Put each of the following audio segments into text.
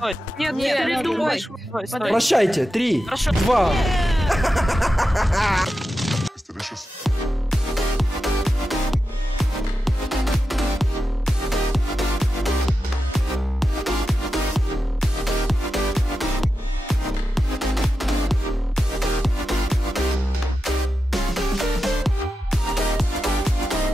стой. Нет, Нет, нет, надо стой, дальше. стой, стой. Подожди. Прощайте. Три, два.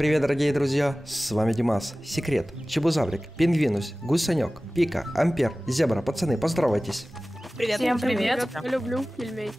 привет, дорогие друзья! С вами Димас, Секрет, Чебузаврик, Пингвинус, Гусанек, Пика, Ампер, Зебра. Пацаны, поздоровайтесь. Привет. Всем привет. Я люблю пельмей.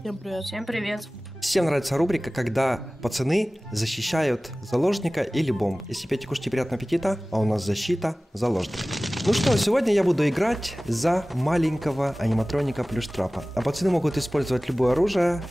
Всем привет. Всем привет. Всем нравится рубрика, когда пацаны защищают заложника или бомб. Если пейте, кушайте, приятного аппетита, а у нас защита заложника. Ну что, сегодня я буду играть за маленького аниматроника плюс трапа. А пацаны могут использовать любое оружие.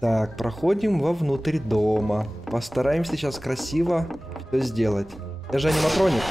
Так, проходим вовнутрь дома. Постараемся сейчас красиво все сделать. Я же аниматроник.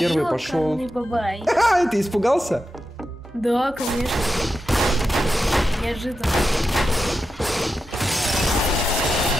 Первый пошел. Ёкарный бабай. А, ты испугался? Да, конечно. Неожиданно.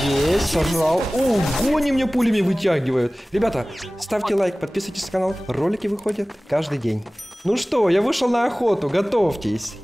Есть, сожрал. Ого, они мне пулями вытягивают. Ребята, ставьте лайк, подписывайтесь на канал. Ролики выходят каждый день. Ну что, я вышел на охоту, готовьтесь.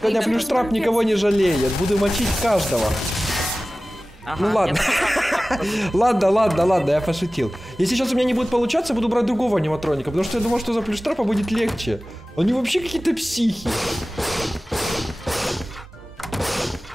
Сегодня Эй, плюштрап никого не жалеет. Буду мочить каждого. Ага, Ну ладно. Ладно, ладно, ладно, я пошутил. Если сейчас у меня не будет получаться, буду брать другого аниматроника, потому что я думал, что за плюштрапа будет легче. Они вообще какие-то психи.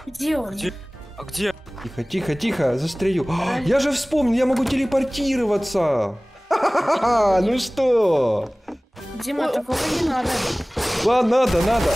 Где он? Где? А где? Тихо, тихо, тихо, застрелю. А, Я же вспомнил, я могу телепортироваться. Ха-ха-ха, Ну что? Дима, такого не надо. Ладно, надо, надо.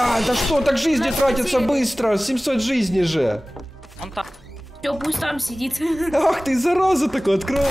А, да что, так жизни хотели. быстро, 700 жизней же. Он так. Все, пусть там сидит. Ах ты, зараза такой, откройте.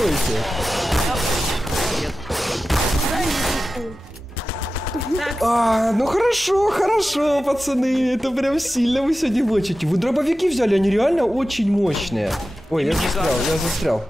Так, А, ну хорошо, хорошо, пацаны, это прям сильно вы сегодня мочите. Вы дробовики взяли, они реально очень мощные. Ой, я Миниган. застрял, я застрял.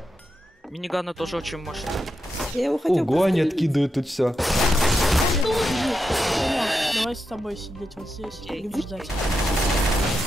Миниганы тоже очень мощные. Я его хотел Ого, они откидывают тут все. Давай с тобой сидеть вот здесь и ждать.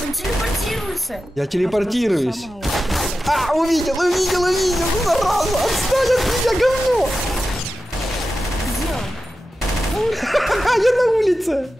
он телепортируется. Я телепортируюсь. А, увидел, увидел, увидел, зараза, отстань от меня, говно. Где я на улице.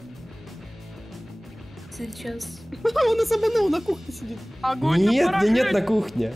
Сейчас. Он на самому на кухне сидит. Огонь Нет, нет, нет на кухне.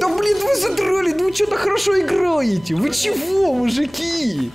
Да блин, вы задрали, ну вы что-то хорошо играете. Вы чего, мужики?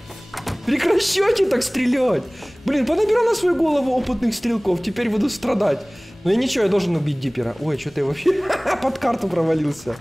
Прекращайте так стрелять. Блин, понабирал на свою голову опытных стрелков, теперь буду страдать. Но я ничего, я должен убить Диппера. Ой, что-то я вообще под карту провалился.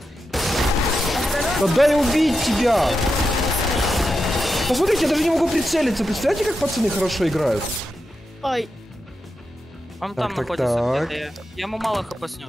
Да дай убить тебя! Посмотрите, я даже не могу прицелиться. Представляете, как пацаны хорошо играют? Ай, Он Так, там так, находится так. Я ему мало хп снес.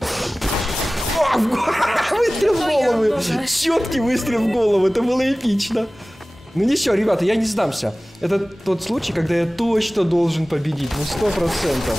А, Выстрел в Ну, голову. Четкий выстрел в голову. Это было эпично. Ну ничего, ребята, я не сдамся. Это тот случай, когда я точно должен победить. Ну сто процентов.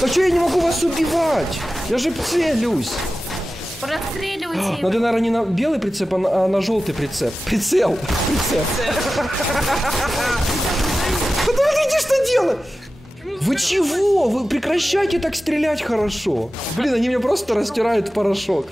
А что я не могу вас убивать? Я же целюсь. Простреливайте. Надо, наверное, не на белый прицеп, а на, а на желтый прицеп. Прицел. Прицеп. Смотрите, что делать? Вы чего? Вы прекращайте так стрелять хорошо. Блин, они меня просто растирают в порошок.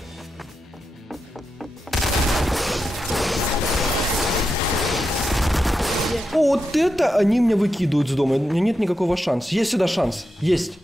Вот это они меня выкидывают с дома. У меня нет никакого шанса. Есть сюда шанс. Есть.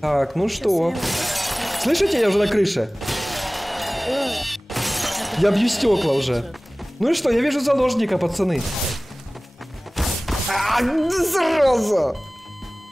Так, ну что? Слышите, я уже на крыше. Я бью стекла уже. Ну и что, я вижу заложника, пацаны. А, зараза!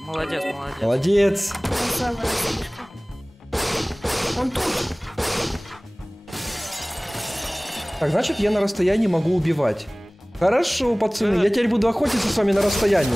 Молодец, молодец. Молодец. Он тут. Так, значит, я на расстоянии могу убивать. Хорошо, пацаны, я теперь буду охотиться с вами на расстоянии.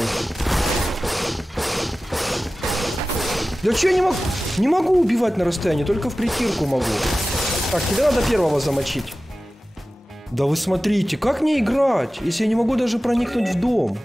Да что я не могу? Не могу убивать на расстоянии, только в притирку могу. Так, тебе надо первого замочить. Да вы смотрите, как мне играть, если я не могу даже проникнуть в дом?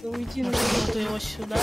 ты уйти нужно вот его сюда.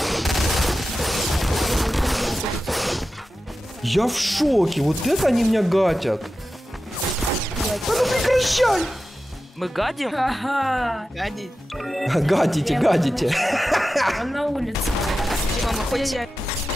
Я в шоке, вот это они меня гатят. Да ну прекращай! Мы гадим? Ага. Гадить. Гадите, гадите. Он на улице. Дима, мы хоть...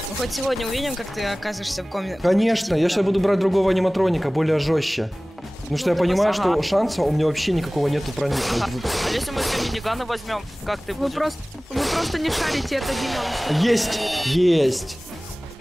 Мы хоть сегодня увидим, как ты оказываешься в комнате. Конечно, я сейчас буду брать другого аниматроника, более жестче. Потому что я понимаю, ага. что шанса у меня вообще никакого нету проникнуть. А если мы все миниганы возьмем, как ты Вы будешь? просто, вы просто не шарите, это Димон. Есть! Есть!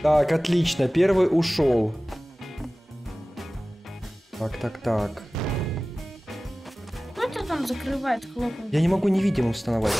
Так, отлично, первый ушел. Так, так, так. Закрывает, хлопает? Я не могу невидимым становать.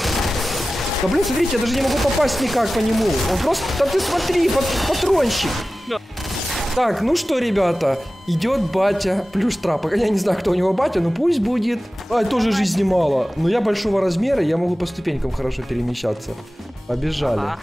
Да блин, смотрите, я даже не могу попасть никак по нему. Он просто... Да ты смотри, пат- патронщик. Да. Так, ну что, ребята, идет батя плюс трапа. Я не знаю, кто у него батя, но пусть будет. А, тоже жизни мало. Но я большого размера, я могу по ступенькам хорошо перемещаться. Побежали. Ага.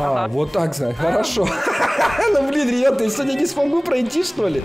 А, Ага. вот так, знать. Хорошо. Ну, блин, ребята, я сегодня не смогу пройти, что ли?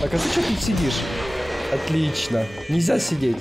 Так, а ты что тут сидишь? Отлично. Нельзя сидеть.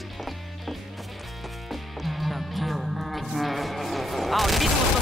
А, он, видимо.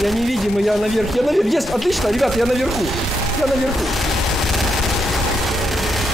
Я невидимый, я наверх. Я наверх. Есть, отлично, ребята, я наверху. Я наверху.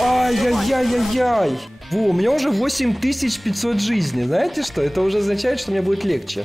Ай-яй-яй-яй-яй. Во, у меня уже 8500 жизней. Знаете что? Это уже означает, что мне будет легче.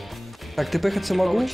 Так, ты пехаться могу?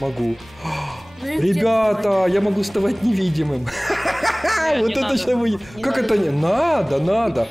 Могу. Ну Ребята, я могу вставать невидимым. Не, Вот это надо. что вы... Как это не? Надо, надо.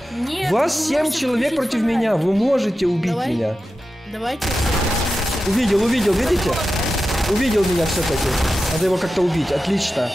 Вас вы 7 можете человек против меня. Вы можете убить меня. Давайте. Увидел, увидел, видите? Увидел меня все-таки. Надо его как-то убить. Отлично.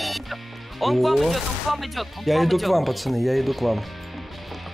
Он к вам О. идет, он к вам идет. он Я вам иду идет. к вам, пацаны, я иду к вам.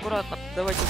Аккуратно, давайте.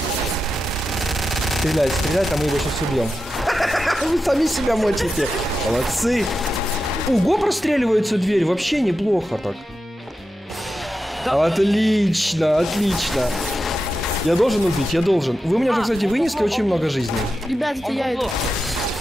Стреляй, стреляй, там мы его сейчас убьем. Вы сами себя мочите. Молодцы. Ого, простреливается дверь. Вообще неплохо так. Отлично, отлично. Я должен убить, я должен. Вы у меня же, А, кстати, вынесли он- очень он- много жизней. Ребят, это я. Он в углу,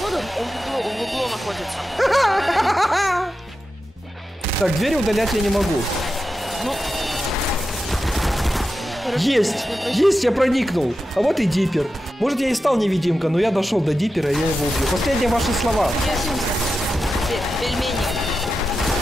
он в углу находится. Так, двери удалять я не могу. Есть! Есть, я проникнул! А вот и диппер. Может, я и стал невидимка, но я дошел до диппера, и я его убью. Последние ваши слова. Пельмени.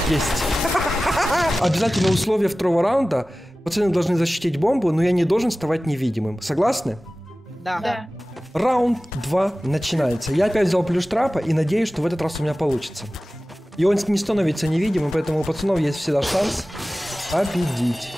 Есть. Обязательно условие второго раунда. Пацаны должны защитить бомбу, но я не должен вставать невидимым. Согласны? Да. Да. Раунд 2 начинается. Я опять взял плюс трапа и надеюсь, что в этот раз у меня получится. И он не становится невидимым, поэтому у пацанов есть всегда шанс победить.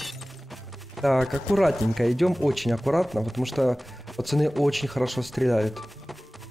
Так, аккуратненько идем, очень аккуратно, потому что пацаны очень хорошо стреляют.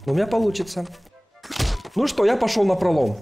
Но у меня получится. Ну что, я пошел на пролом.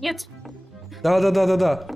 Нет, Да-да-да-да-да.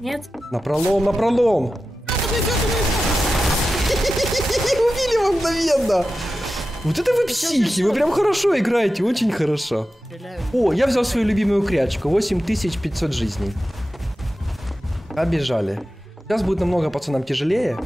нет. На пролом, на пролом. Убили его мгновенно. Вот это вы психи, вы прям хорошо играете, очень хорошо. О, я взял свою любимую крячку, 8500 жизней. Побежали. Сейчас будет намного пацанам тяжелее.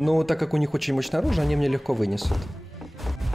Но так как у них очень мощное оружие, они мне легко вынесут.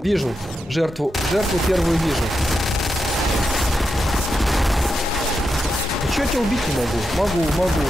Вижу жертву, жертву первую вижу. А чё я тебя убить не могу? Могу, могу.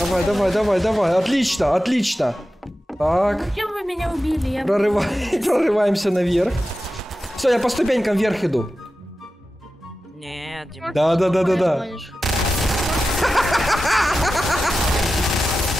Давай, давай, давай, давай. Отлично, отлично. Так. Зачем вы меня убили? Я Прорыва- Прорываемся наверх. Все, я по ступенькам вверх иду. Нет, Дима. Да, да, да, да, да.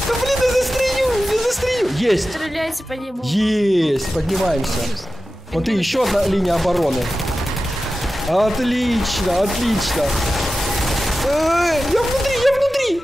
Да блин, я застрелю, я застрелю. Есть, Стреляйте по нему. есть, поднимаемся. Смотри, еще одна линия обороны. Отлично, отлично. Эй, я внутри, я внутри.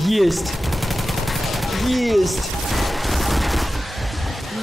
Есть. Есть.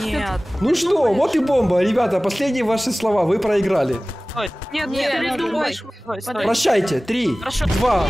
Нет. Ну что, вот и бомба. Ребята, последние ваши слова. Вы проиграли. Стой. Нет, Нет, нет, думаешь. Прощайте. Три, Хорошо. два.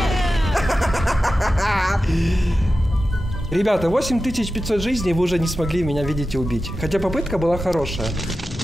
Ребята, 8500 жизней вы уже не смогли меня, видите, убить. Хотя попытка была хорошая.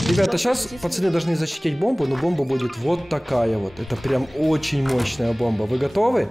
Ребята, сейчас пацаны должны защитить бомбу, но бомба будет вот такая вот. Это прям очень мощная бомба. Вы готовы?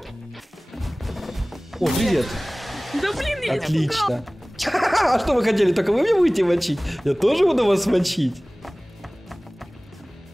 О, привет. Да блин, я Отлично. А что вы хотели? Только вы меня будете мочить? Я тоже буду вас мочить.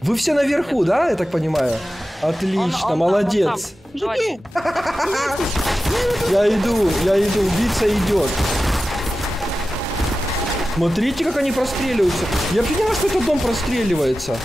Вы все наверху, да, я так понимаю? Отлично, Он- он молодец. Я иду, я иду, убийца идет. Смотрите, как они простреливаются. Я понимаю, что этот дом простреливается.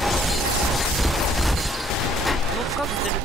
Ну как стрелять?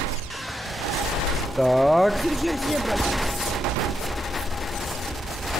Так,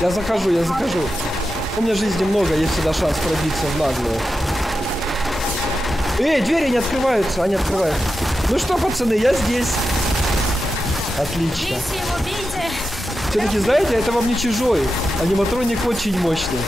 я захожу, я захожу. У меня жизни много, есть всегда шанс пробиться в наглую. Эй, двери не открываются, они открывают. Ну что, пацаны, я здесь. Отлично. Все-таки, знаете, это вам не чужой. Аниматроник очень мощный.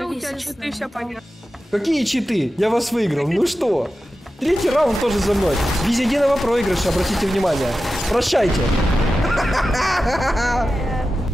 Все, у тебя читы, все понятно. Какие читы? Я вас выиграл. Ну что? Третий раунд тоже за мной. Без единого проигрыша, обратите внимание. Прощайте.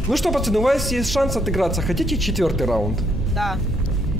Ну что, пацаны, у вас есть шанс отыграться. Хотите четвертый раунд? Да.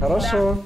Хорошо.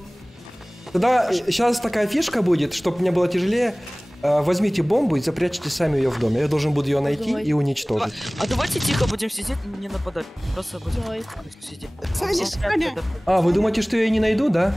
Тогда сейчас такая фишка будет, чтобы мне было тяжелее. Э, Возьмите бомбу и запрячьте сами ее в доме. Я должен буду ее найти Давай. и уничтожить. А давайте тихо будем сидеть, не нападать. Просто будем Давай. сидеть. Саня, Все Саня. А, вы думаете, что я ее не найду, да?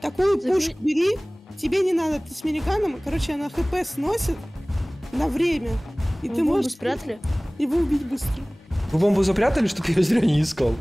такую пушку бери. Тебе не надо, ты с миниганом. Короче, она хп сносит на время. И ты бомбу можешь спрятали? его убить быстро. Вы бомбу запрятали, чтобы я ее зря не искал?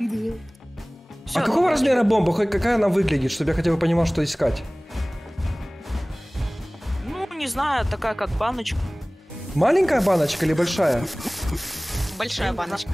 Да. Всё, а какого ну, размера бомба? Хоть какая она выглядит, чтобы я хотя бы понимал, что искать? Ну, знаю, такая как баночка. Маленькая баночка или большая? Большая баночка.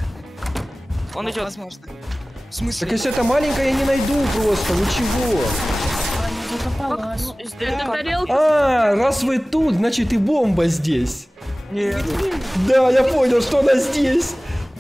Он идет. Возможно. В Так смысле? если это маленькая, я не найду просто, вы чего? Ну. А, раз вы тут, значит и бомба здесь. Да, я понял, что она здесь.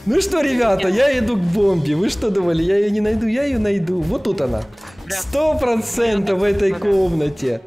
Ну что, ребята, я иду к бомбе. Вы что думали, я ее не найду? Я ее найду. Вот тут она. Сто процентов в этой комнате.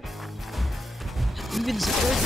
Блин, закройте.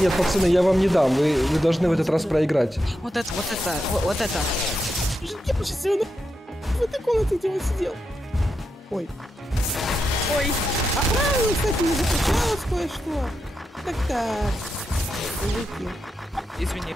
Нет, пацаны, я вам не дам. Вы, вы должны в этот раз проиграть. Вот это, вот это, вот, вот это. Я сейчас его на- в этой комнате, где он сидел. Ой. Ой, А правильно, кстати, не закачалось кое-что. Так-так. Извини.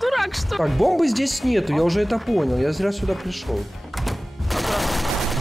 дурак, что? Так, бомбы здесь нету, я уже это понял. Я зря сюда пришел.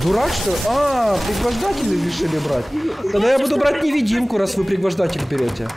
Дурак, что ли? А, пригвождатели решили брать. Тогда я буду брать невидимку, раз вы пригвождатель берете.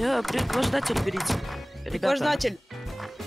Я пригвождатель берите. Ребята. Пригвождатель.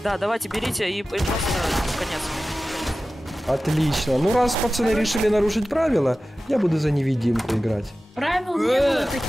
Да, давайте берите и, просто конец. Отлично. Ну, раз пацаны решили нарушить правила, я буду за невидимку играть. Правил не было таких.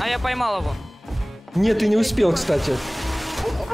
А я поймал его. Нет, ты не успел, кстати.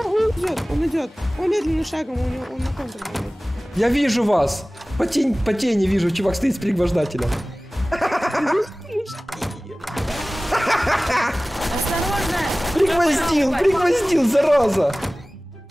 Он идет, он идет. Он медленным шагом, у него, он на контур. Я вижу вас. По, тень- по тени вижу, чувак стоит с пригвождателем. Осторожно! Пригвоздил, пригвоздил, зараза.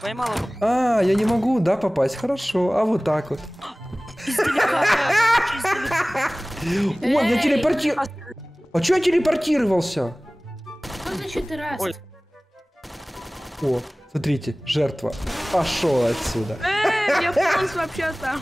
Поймал его. А, я не могу, да, попасть? Хорошо, а вот так вот. Ой, я Эй! телепортир... А чё я телепортировался? Что значит раз? О, смотрите, жертва. Пошел отсюда. Э, полз вообще-то.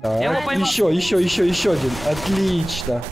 Так, еще, еще, еще, еще один. Отлично.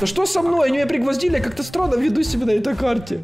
Да что со мной? Они меня пригвоздили, я как-то странно веду себя на этой карте.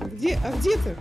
Где, а где ты?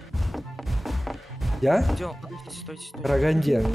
Я? Идем, подождите, стойте, стойте. Роганде.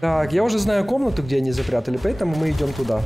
Так, я уже знаю комнату, где они запрятали, поэтому мы идем туда.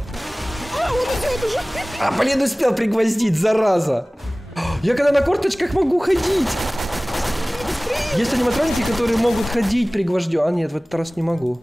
А, он идет уже. А, блин, успел пригвоздить, зараза! Я когда на корточках могу ходить! Есть аниматроники, которые могут ходить пригвожден. А нет, в этот раз не могу.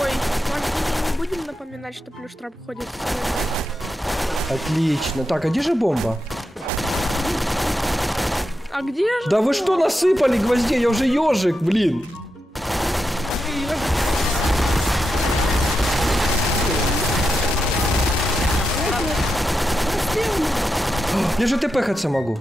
Ой, мы не будем напоминать, что плюс трап ходит Отлично. Так, а где же бомба? А где же? Да вы что насыпали гвоздей? Я уже ежик, блин. Я же ТП могу.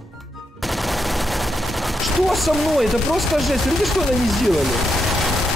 Что со мной? Это просто жесть. Видите, что они сделали?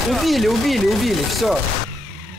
Убили, убили, убили. Все.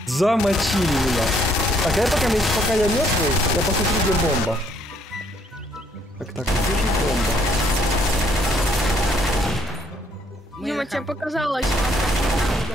Замочили меня. Так, а я пока, пока я мертвый, я посмотрю, где бомба. Так, так, где же бомба? Дима, тебе показалось.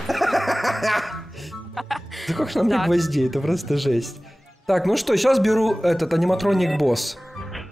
Да как нам не гвоздей, это просто жесть. Так, ну что, сейчас беру этот аниматроник босс.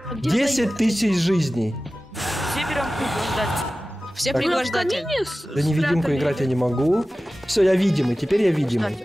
А где 10 тысяч жизней. Все Так. пригвождатели. За невидимку играть я не могу. Все, я видимый, теперь я видимый.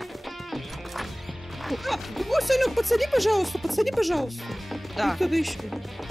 Санек, подсади, пожалуйста, подсади, пожалуйста. Да. Кто-то еще.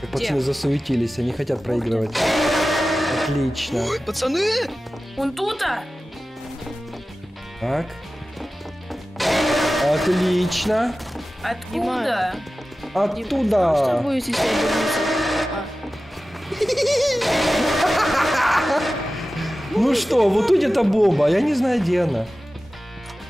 Как пацаны засуетились, они хотят проигрывать. Отлично. Ой, пацаны! Он тут-то? Так. Отлично. Откуда? Оттуда. будете если обернуться? Ну что, вот тут где-то бомба, а я не знаю, где она.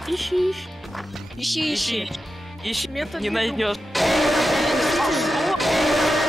Ищи, ищи. Ищи, ищи. Ищи, Метод не найдешь.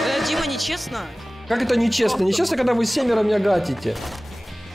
Э, Дима, нечестно. Как это нечестно? Нечестно, когда вы семеро меня гатите.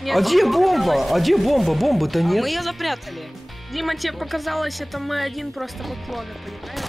Нет, А где бомба? А где бомба? Бомбы-то Мы нет. ее запрятали. Дима, тебе показалось, это мы один просто поклоны, понимаешь?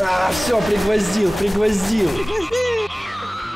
А, все, пригвоздил, пригвоздил.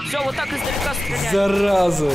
Все, вот так издалека стрелять. Зараза.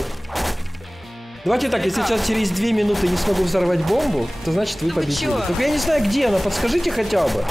Давайте так, если сейчас через две минуты не смогу взорвать бомбу, то значит вы Да вы победили. чё? Только я не знаю, где она, подскажите хотя бы.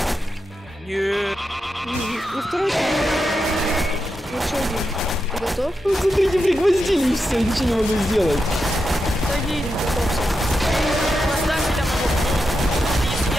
Нет. На второй. Ну что, ты готов? Ну, смотрите, пригвоздили и все, ничего не могу сделать. На бок.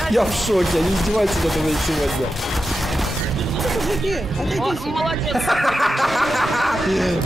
Я в шоке, они издеваются над мной сегодня. Подожди, отойди. О, Молодец.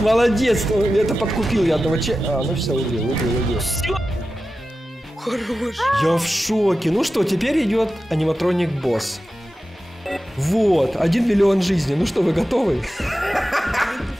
Молодец, ну, это подкупил я одного че... А, ну все, убил, убил, убил. Всё. Я в шоке. Ну что, теперь идет аниматроник босс. Вот, один миллион жизней. Ну что, вы готовы?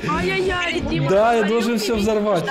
Ай-яй-яй, Дима. Да, я должен все взорвать.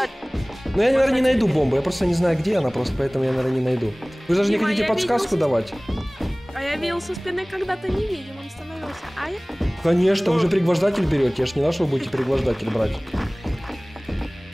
Но я, наверное, не найду бомбу. Я просто не знаю, где она, просто поэтому я, наверное, не найду. Вы даже не хотите подсказку давать? Я видел со спины, когда ты невидимым становился. А я... Конечно, вы же пригвождатель берете. Я ж не нашел будете пригвождатель брать.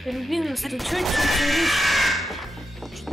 Рубин, ты чё творишь?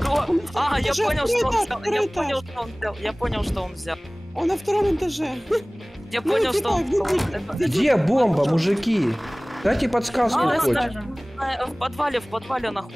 О, А, я понял, что он взял. Я понял, что он взял. Я понял, что он взял. Он на втором этаже. Я Ну, понял, типа, что он взял. где- бомба, мужики? Дайте подсказку А, хоть. В подвале, в подвале нахуй.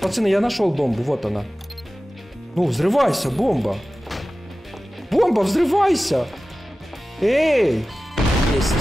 Пацаны, я нашел бомбу, вот она. Ну, взрывайся, бомба. Бомба, взрывайся! Эй! Есть.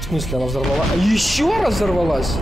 В смысле, она взорвалась? А еще раз взорвалась?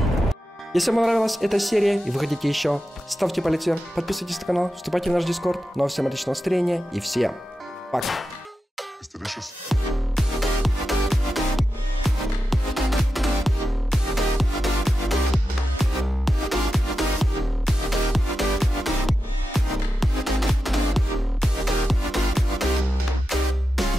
Если вам понравилась эта серия и вы хотите еще, ставьте палец вверх, подписывайтесь на канал, вступайте в наш дискорд. Ну а всем отличного настроения и всем пока!